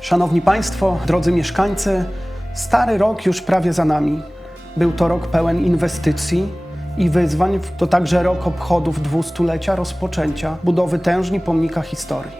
Szanowni Państwo, drodzy mieszkańcy, stary rok już prawie za nami. Był to rok pełen inwestycji i wyzwań, to także rok obchodów dwustulecia rozpoczęcia budowy tężni pomnika historii.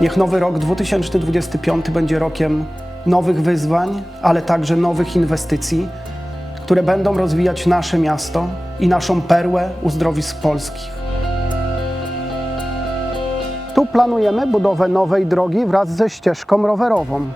Niech nowy rok 2025 będzie rokiem nowych wyzwań, ale także nowych inwestycji, które będą rozwijać nasze miasto i naszą perłę uzdrowisk polskich. Tu planujemy budowę nowej drogi wraz ze ścieżką rowerową.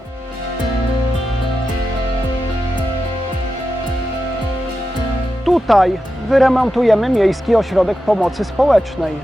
Tutaj wyremontujemy Miejski Ośrodek Pomocy Społecznej.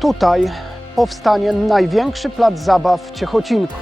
Tutaj powstanie największy plac zabaw w Ciechocinku.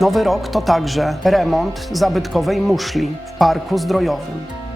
Nowy rok to także remont zabytkowej muszli w Parku Zdrojowym.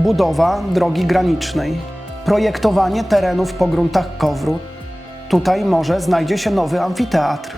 Budowa drogi granicznej, projektowanie terenów po gruntach Kowru. Tutaj może znajdzie się nowy amfiteatr.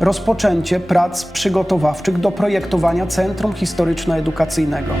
Rozpoczęcie prac przygotowawczych do projektowania Centrum Historyczno-Edukacyjnego.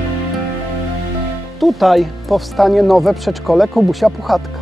Tutaj powstanie nowe przedszkole Kubusia Puchatka.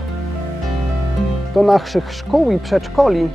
Do naszych szkół i przedszkoli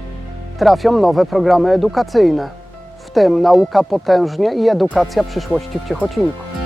trafią nowe programy edukacyjne, w tym nauka potężnie i edukacja przyszłości w Ciechocinku.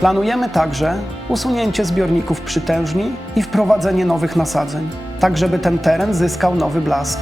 Planujemy także usunięcie zbiorników przytężni i wprowadzenie nowych nasadzeń, tak żeby ten teren zyskał nowy blask.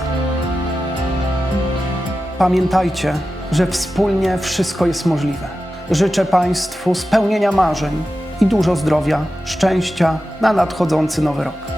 Pamiętajcie, że wspólnie wszystko jest możliwe. Życzę Państwu spełnienia marzeń i dużo zdrowia, szczęścia na nadchodzący nowy rok.